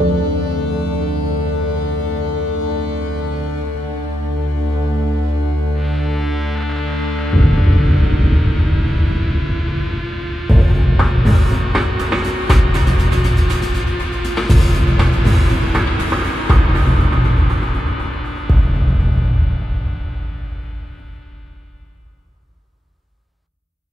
Música